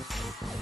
Música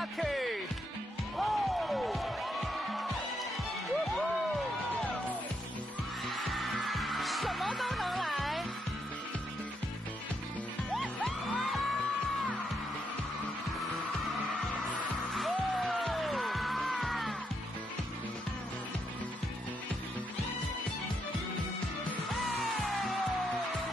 Rocky.